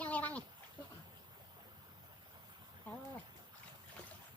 พี่น้องเลวังนี่โอ้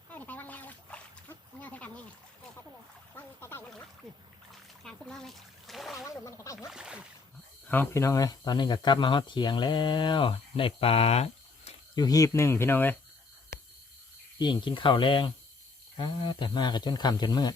เอ้าเดี๋ไปวังแล้วเลยเงาเธอกำเนเลยวังใกล้ๆนั่นนะเอาพี่น้องเลยตอนนี้ก็กลับมาฮอดเถียงแล้วในป่าอยู่หีบหนึ่งพี่น้องเลยปิ้งกินข้าวแรงแต่มากระจนคำจนเมื่อ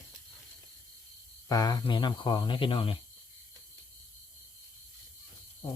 ป่าแม่น้ำคลองนะพี่น้องเนี่ยโอ้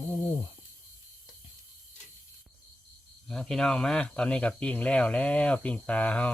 มาพี่น้องมาตอนนี้กับปิ้งแล้วแล้วปิ้งปลาเฮา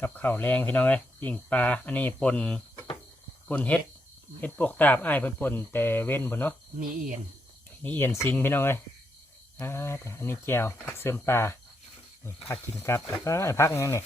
กับข้าวแรงพี่น้องเอ้ยปิ้งปลาอันนี้ปนปนเฮ็ดเฮ็ดปวกตาบอ้ายเพิ่นปนแต่เว้นพุ่นเนาะมีเอียนนี่เอียนซิงพี่น้องเอ้ยอ่าแต่อันนี้แก้วผักเสริมปลานี่ผักกินกับแล้วก็ไอ้ผักอิหยังเนี่ย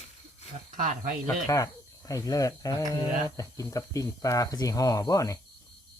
พักคาดไฟผัเลิกศคาดไผ่เลิศเอผักเขืออแต่กินกับปิ้งปลาพะจีห่อบ่เนี่ย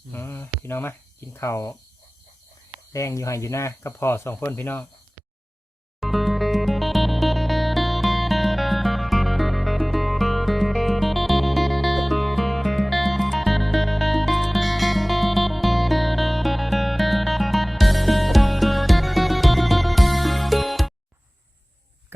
อืมอืมพี่น้องมากินข้าวแรงอยู่ห่างอยู่หน้าก็พอสองคนพี่น้อง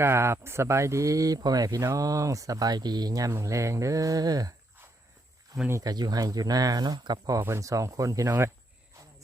กาบสบายดีพ่อแม่พี่น้องสบายดีย่ำแรงเด้อมันนี่ก็อยู่ให้อยู่หน้าเนาะกับพ่อเพิ่นสองคนพี่น้องเอ้ย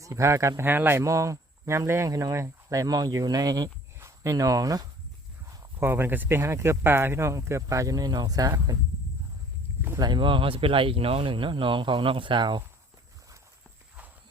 สิพากันไปหาไหลมองย่ำแรงพี่น้องเอ้ยไหลมองอยู่ในในหนองเนาะพ่อเพิ่นก็สิไปหาเกลือปลาพี่น้องเกลือปลาอยู่ในหนองสะเพิ่นไหลมองเขาสิไปไหลอีกน้องหนึ่งเนาะหนองของน้องสาว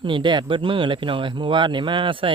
นี่แดดเบิดมือเลยพี่น้องเอ้ยเมื่อวานนี่มาใส่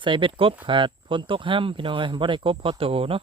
ใส่เบ็ดกบผัดพนตกห้ำพี่น้องเอ้บ่ได้กบพอโตเนาะ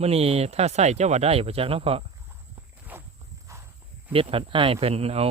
มื่อนี้ถ้าใส่เจ้าว่าได้ประจักเนาะเพาะเบ็ดผัดอ้ายเพิ่นเอา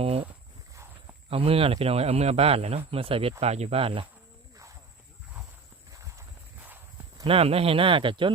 เอาเมื่อเลยพี่น้องเอ้เอาเมื่อบ้านเลยเนาะเมื่อใส่เบ็ดปลาอยู่บ้านละน้ำได้ให้หน้ากับจน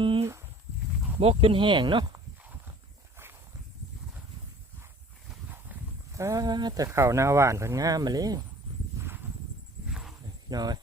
บกจนแห้งเนาะแต่เข่าวหนาหวานเพิ่นงามมาเลย น้อย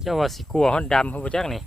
เจ้าว่าสิกลัวฮอนดำเขาบ่จักนี่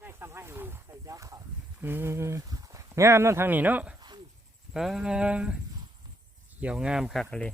ได้ทำให้ใส่ยาเขาอืมงามเนาะทางนี้เนาะป้าเขียวงามคักเลย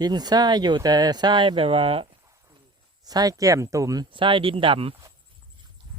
ดินทรายอยู่แต่ทรายแบบว่าทรายแก้มตุ่มทรายดินด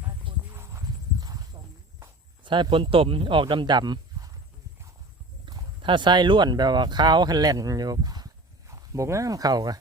ถ้าคนตรงำทรายปนตมออกดำดำๆถ้าทรายล้วนแบบว่าขาวคันแล่นอยู่บกงามเข่ากะ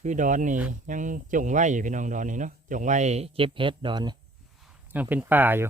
คือดอนนี่ยังจงไว้อยู่พี่น้องดอนนี่เนาะจงไว้เก็บเห็ดดอนนี่ยังเป็นป่าอยู่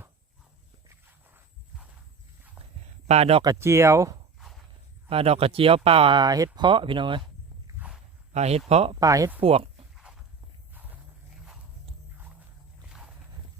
ป่าดอกกระเจียวป่าดอกกระเจียวป่าเห็ดเพาะพี่น้องเอ้ย ป่าเห็ดเพาะป่าเห็ดปวก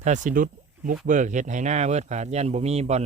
ถ้าสิดุดบุกเบิกเห็ดไหหน้าเบิดผาดยันบ่มีบอล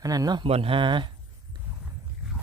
อันนั้นเนาะบอลหา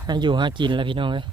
หาอยู่หากินแล้วพี่น้องเอ้ย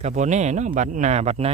กับโบแน่เนาะบัดหนาบัดใน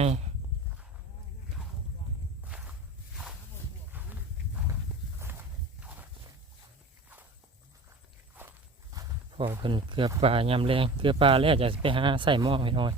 พอเพิ่นเกลือปลายำแรงเกลือปลาแล้วจะไปหาใส่หม้อพี่น้อย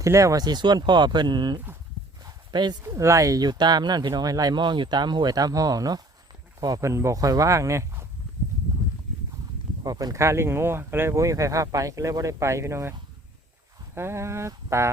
ที่แรกว่าสิส่วนพ่อเพิ่นไปไล่อยู่ตามนั่นพี่น้องไล่มองอยู่ตามห้วยตามห้องเนาะพอเพิ่นบอกคอยว่างเนี่ยพอเพิ่นค่าลิงงัวก็เลยบ่มีไฟพาไปก็เลยบ่ได้ไปพี่น้องไงอ้าตา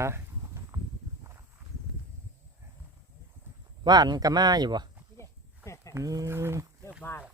ว่านกะมาอยู่บ่อืมเริ่มมาแล้ว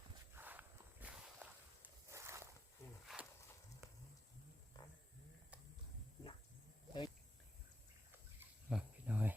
อะพี่น้องเอ้ย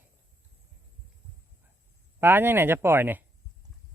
ปลายังไหนจะปล่อยเนี่ย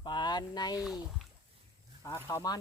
ปลาในปลาขาวมัน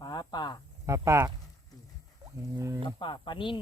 ปลาปากปลาปากอืมปลาปากปลานิ่น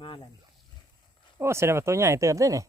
มาแล้วนี่โอ้แสดงว่าตัวใหญ่เติบได้เนี่ย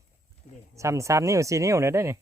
เด็กสามสามนิ้วสี่นิ้วเลยได้เนี่ย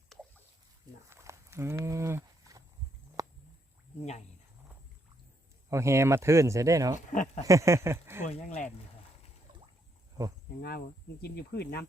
น่ะอืมใหญ่นะเอาแฮมาทื่นเสียได้เนาะ โอ้ยยังแหลมอยู่ครับโอ้ ยังง่ายบ่มันกินอยู่พืชน้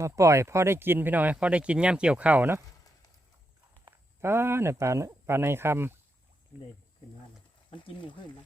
มาปล่อยพ่อได้กินพี่น้องพ่อได้กินย่ามเกี่ยวเข่าเนาะป้าเนี่ยปลาปลาในคำมันกินอยู่ขึ้นนะ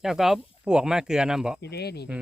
เจ้าก็เอปวกมาเกลือนำบ่อีเด้นี่อื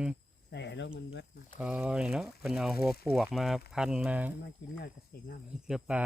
มแต่แล้วมันเบิดก็นี่เนาะเป็นเอาหัวปวกมาพันมามากินยากรเสงน้ำเกลือปลา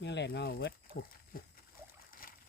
เนี่ยแหละเนาะเบิด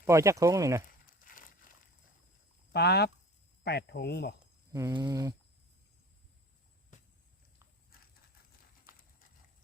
ปล่อยจักทงนี่นะ ปั๊บแปดถุงบอกอืม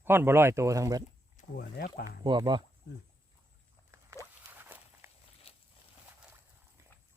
ฮ้อนบ่ร้อยโตทั้งเบิดกลัวแล้วป่าหัวบ่อืม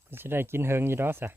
ก็สิได้กินเฮิงอยู่ดอกซะ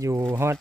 อยู่ฮอด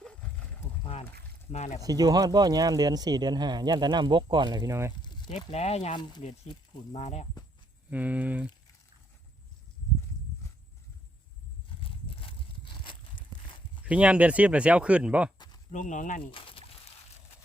มาแล้วมาแล้วสิอยู่ฮอดบ่ยามเดือนสี่เดือนห้าย่านแต่น้ำบกก่อนเลยพี่น้อย เจ็บแล้วยามเดือดชิบผุนมาแล้ว อืมคือยามเดือนสิบแล้วสิเอาขึ้นบ่ลูกน้องนั่นนี่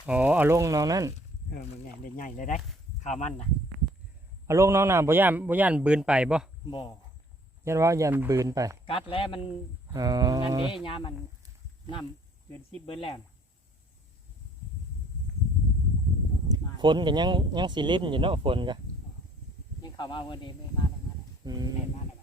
อ๋อเอาลงน้องนั่นเออมันไงเด่นใหญ่เลยได้ข้าวมันนะเอาลงน้องน้ำบ่ย่านบ่ย่านบืนไปบ่บ่ย่านว่าย่านบืนไป กัดแล้วมันอ๋อนั่นเด้ยามมันน้ำเดือดชิบเบิดแล้วน่ะมาฝนก็ยังยังสิริมอยู่เนาะฝนก็ยัง เข้ามาวันเดียวเลยมาแล้วมาแล้วอืแม่มมาแล้ว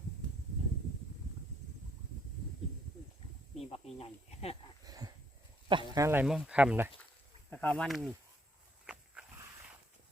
มีบักใหญ่ไปหาอะไรมั่งคำนะๆแต่ข้าวมันนี่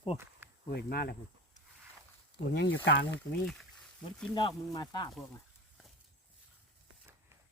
โอ้เฮ้ยมาแล้วพุ่นโอ้ยังอยู่กลางเลยก็มีมันกินดอกมึงมาซ่าพวกน่ะ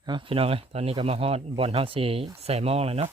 เอ้าพี่น้องเอ้ยตอนนี้ก็มาฮอดบอนเฮาสิใส่หม้องแล้วเนาะ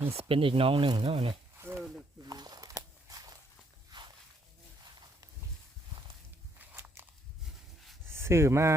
นี่สิเป็นอีกน้องหนึ่งเนาะนี่เออเลือกอยู่นะ ซื้อมา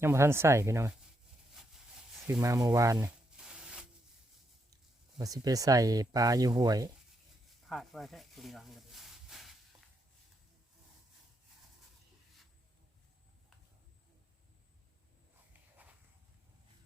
ยังบ่ทันใส่พี่น้องซื้อมาเมื่อวานนี่ว่าสิไปใส่ปลาอยู่ห้วยพาดไว้แท้ตุงยางกันเลย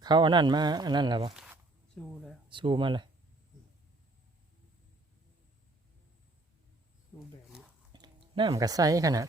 เขาเอานั่นมาอันนั้นแล้วบ่สู้แล้วสู้มาเลยสู้แบบนี้น้ำก็ใสขนาด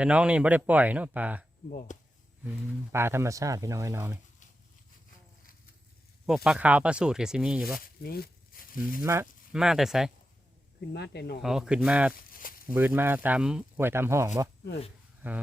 แต่น้องนี่บ่ได้ปล่อยเนาะปลาบ่อืมปลาธรรมชาติพี่น้องไอ้น้องนี่พวกปลาขาวปลาสูตรก็สิมีอยู่ปะนี่อืมมามาแต่ไสขึ้นมาแต่หนอนอ๋อขึ้นมาบืนมาตามห้วยตามห้องบ่เอออ๋อ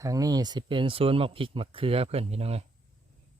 ทางนี้สิเป็นสวนมักพริกมักเขือเพื่อนพี่น้องเอ้ย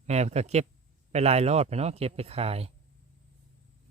แม่ก็เก็บไปหลายรอบไปเนาะเก็บไปขาย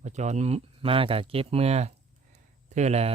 พอจอนมาก็เก็บเมื่อเท่าละ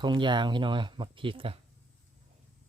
ทงยางพี่น้องเอ้ยมักพริกอะ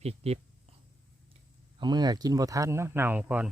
พริกดิบ เอาเมื่อกินบทันเนาะเน่าก่อน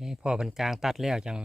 นี่พอเป็นกลางตัดแล้วจัง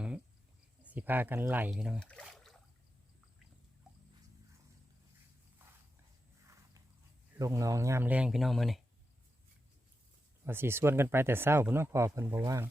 สิพากันไหลพี่น้องลงน้องยามแรงพี่น้องมือนี่ว่าสีส่วนกันไปแต่เศร้าพุ่นเนาะพอเพิ่นบ่ว่าง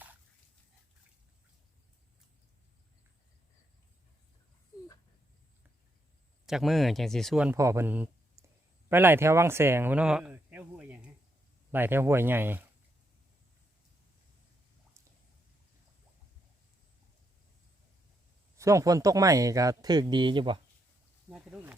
จากมือจังสีส่วนพ่อเพิ่นไปไหลแถววังแสงพุ่นเนาะเออแถวหัวอย่างฮะไหลแถวห้วยใหญ่ช่วงฝนตกใหม่ก็ถึกดีอยู่บ่น่าจะรู้นะ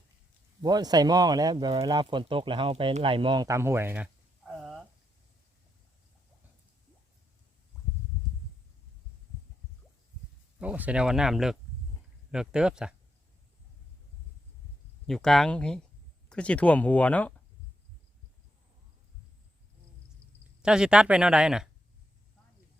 บ่ใส่หมองแล้วแบบเวลาฝนตกแล้วเฮาไปไหลหมองตามห้วยนะเออโอ้แสดงว่าน้ำเลิกเลิกเติบซะ อยู่กลางนี่คือสิท่วมหัวเนาะเจ้าสิตัดไปแนวใดน่ะ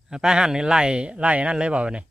เอาไปหันนี่ไล่ไล่นั่นเลยเปล่าเนี่ย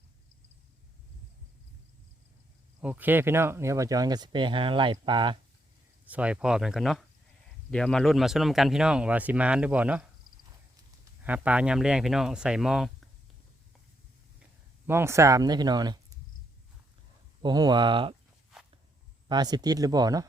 โอเคพี่น้องเดี๋ยวบาจอนก็สิไปหาไล่ปลาซอยพ่อเป็นกันเนาะเดี๋ยวมารุ่นมาสู้นำกันพี่น้องว่าสิมานหรือบ่เนาะหาปลายามแรงพี่น้องใส่มอง มองสามได้พี่น้องนี่โอ้หัว ปลาสิติดหรือบ่เนาะ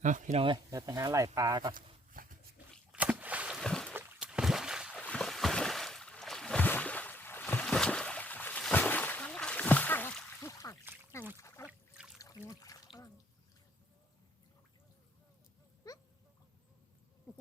เอาพี่น้องเอ้ยเดี๋ยวไปหาไหล่ปลาก่อน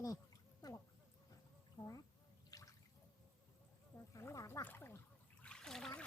นี่นั่นแหละหัวหัวขันดอกบ่หัวหัวดำ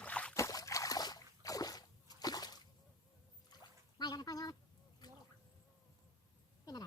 ไล่กันไปเนาะเป็นอะไร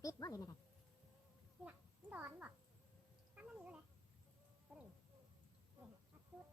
เห็นไหมนี่น่ะมันดอนบ่ทำนั่นนี่เลยตัวนึงเนี่ยอัดชุด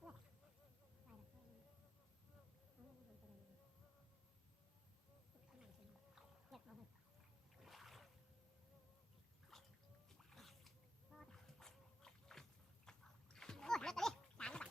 โอ้ยแล้วก็ดิสามบาทนี่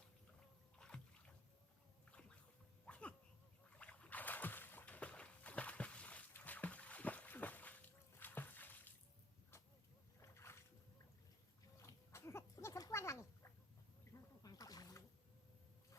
สมควรว่ะนี่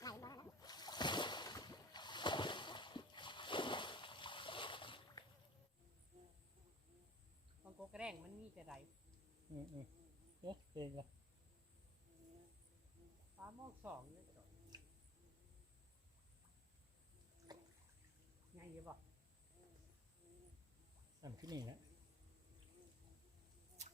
ไหลบ่แล้วบางโกกระแรงมันมีแต่ใดอืมอืมเอ๊ะเป็นละปลาหมอกสองเลยสองง่ายอยู่บ่น้ำที่นี่แหละ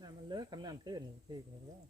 น้ำมันเลิกคำน้ำตื้นคือกันแล้ว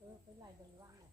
เออไปไล่เบิ่งว่างเลย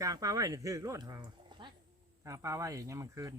กลางปลาไว้เนี่ยถือรถเขากลางปลาไว้เนี่ยมันคืน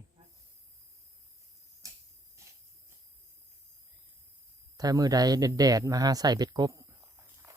ถ้ามือใดแดดๆมาหาใส่เบ็ดกบ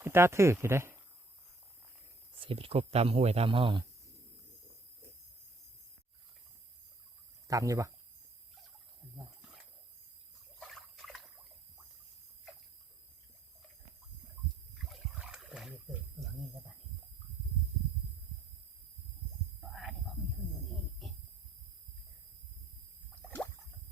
พี่ตาถืออยู่ได้ใส่เบ็ดกบตามห้วยตามห้องตามอยู่ปะ เดี๋ยวนี้เกิดหลังนี้ก็ได้ปลาเนี่ยเขามีขึ้นอยู่นี่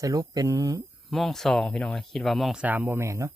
สรุปเป็นมองสองพี่น้องเอ้ยคิดว่ามองสามโบแมนเนาะ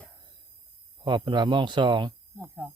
เพอเป็นว่ามองสองหมอกสอง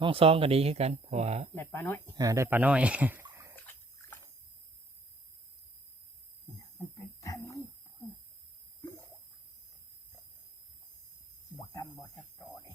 มองสองก็ดีคือกันเพราะว่าแม่ปลาน้อยอ่าได้ปลาน้อยมันเป็นทางนี้บอกกำบอกจับต่อเลย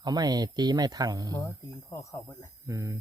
เอาไม่ตีไม่ถังบ่ตีนพ่อเข้าเบิดเลยอืม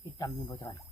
ที่จำยิงบ่จอยนี่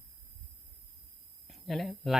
นแหละไหล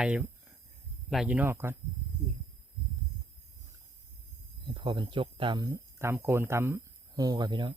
ไหลอยู่นอกก่อนให้พอมันจกตามตามโกนตามหูก่อนพี่น้อง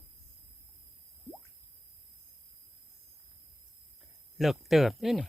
เลิกเติบเด้นี่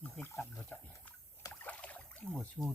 มันที่จำบ่จอยบ่ชูด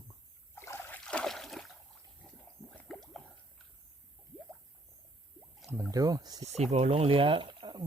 เหมือนดูสิสิโบลงเรือ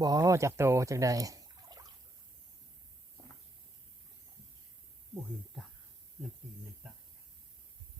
บ่จับโตจากใด บ่เห็นตามันปีนตา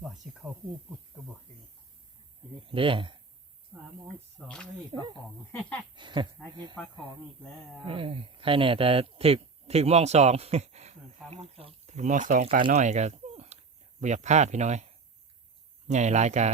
ว่าสิ เข้าหูปุดก็บ่เห็นเด้ปลามองสองเฮ้ยปลาของหากินปลาของอีกแล้วเอ้ยใครแน่แต่ถึกถึกมองสองปลามองสองถึกมองสองปลาน้อยก็บ่อยากพลาดพี่น้อย ใหญ่หลายกะ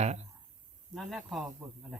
นั่นแหละคอเบิ่งอะไร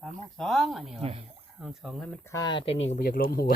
ปลามองสองอันนี้วะมองสองให้มันฆ่าแต่นี่ก็บ่อยากล้มหัว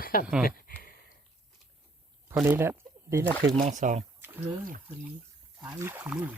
พอดีแล้วดีแล้วถึกมองสองเออพอดีหาอีกคนหนึง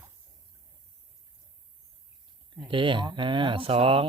เด้อ่าสอง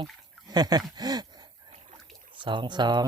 สองสอง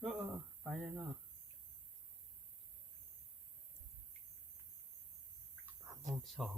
เออเออไปแล้วเนาะปลามองสอง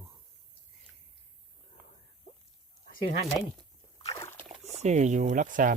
ซื้อห้านไหนนี่ซื้ออยู่รักสาม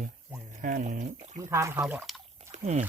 ห้านมึงทามเขาบ่อืม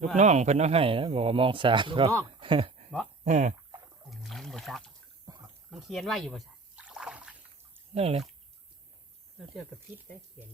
ลูกน้องเพิ่นเอาให้แล้วบอกว่ามองสามลูกก็น้องเอออืมบ่จัก มันเขียนไว้อยู่บ่จักนั่นเลยเราเจอกับพิษได้เขียน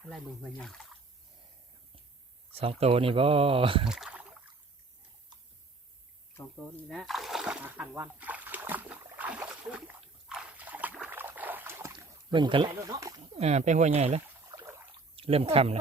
อะไรดูมันยังสองตัวนี่บ่สองตัวนี่นะมาขังวันเบิ่งกันใส่รถเนาะอ่าไปหัวใหญ่แล้วเริ่มค่ำแล้ว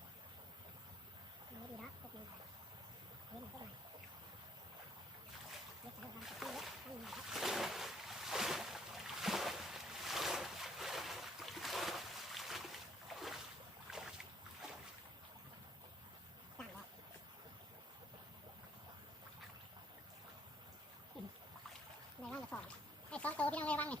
องสองไอ้สองตัวพี่น้องเลยวังนี่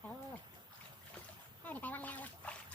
โอ้เออไปวังแล้วนะ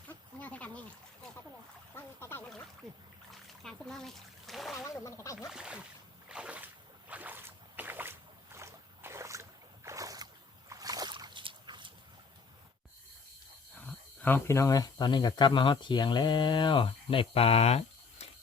ฮะมันยอดเท่ากันนี่ไงเออไปพุ่นเลยวังใกล้ๆมันนะกลางพุ่นน้องเลยอันนี้เรวังหลุมมันใกล้ๆเนาะเอาพี่น้องเอ้ยตอนนี้ก็กลับมาฮอดเถียงแล้วได้ปลา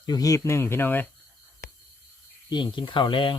อยู่หีบหนึ่งพี่น้องเอ้ยพี่หญิงกินข้าวแรง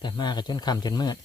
แต่มากับจนคำจนมืด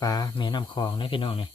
ปลาแม่น้ำคลองนะพี่น้องเนี่ย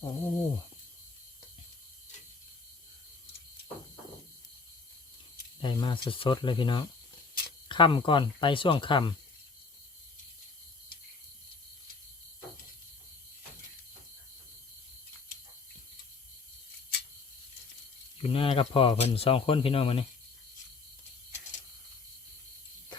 โอ้ได้มาสดๆเลยพี่น้องค่ำก่อนไปช่วงค่ำอยู่หน้ากับพ่อเพิ่นสองคนพี่น้องมานี่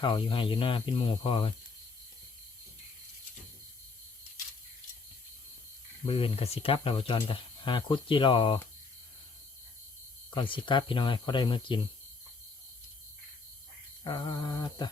เข่าอยู่ให้อยู่หน้าเป็นหมู่พ่อเพิ่นบืนกับสิกับแล้วจอนกะหาคุดจีรอก่อนสิกับพี่น้องไอ้พอได้เมื่อกินอาตะ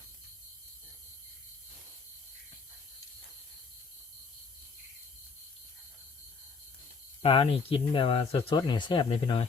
ปลานี่กินแบบว่าสดๆเนี่ยแซ่บเลยพี่น้อย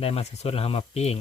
ได้มาสดๆแล้วเอามาปิ้ง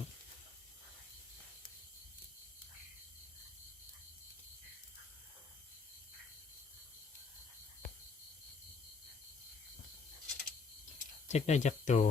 เช็คได้จากตัว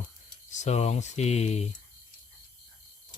สองสี่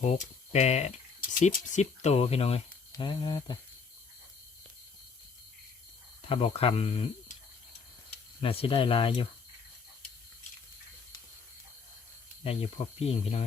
หกแปดสิบสิบตัวพี่น้องเอ้ยถ้าบอกคำน่าสิได้ลายอยู่ได้อยู่พอปิ้งพี่น้อง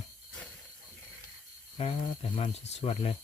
แต่มันสวดเลย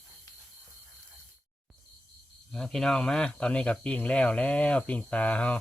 มาพี่น้องมา ตอนนี้กับปิ้งแล้วแล้วปิ้งปลาเฮา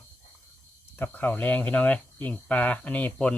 กับข้าวแรงพี่น้องเอ้ยปิ้งปลาอันนี้ปน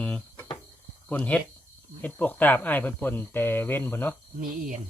ปนเฮ็ดเฮ็ดปวกตาบอ้ายเพิ่นปนแต่เว้นพุ่นเนาะนี่เอียน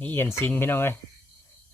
นี่เอียนซิงพี่น้องเอ้ย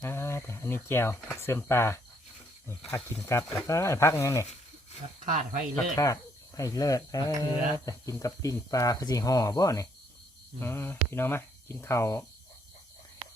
อ่าแต่อันนี้แก้วผักเสื่อมปลานี่ผักกินกับแล้วก็ผักอิหยังเนี่ยรักคาดไฟผัเลิกศคาดไผ่เลิศผักเขือแต่กินกับปิ้งปลาพะสิห่อบ่เนี่ยอืมอืมพี่น้องมากินข้าว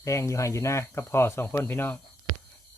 แรงอยู่ใหายอยู่หน้าก็พอสองคนพี่น้อง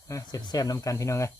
อะเสร็จแซ่บๆน้ำกันพี่น้องเลย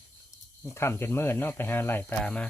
นี่ค่ำจนมืดเนาะไปหาไหล่ปลามา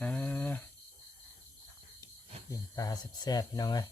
อ่ายิงปลาแซ่บๆพี่น้องเลย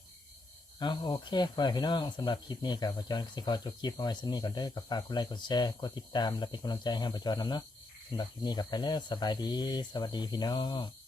เอาโอเคพอพี่น้องสำหรับคลิปนี้กับประจอนสิขอจบคลิปเอาไว้สนี้ก่อนเด้กับฝากกดไลค์กดแชร์กดติดตามและเป็นกำลังใจให้ประจอนนำเนาะสำหรับคลิปนี้กับไปแล้วสบายดี สวัสดีพี่น้อง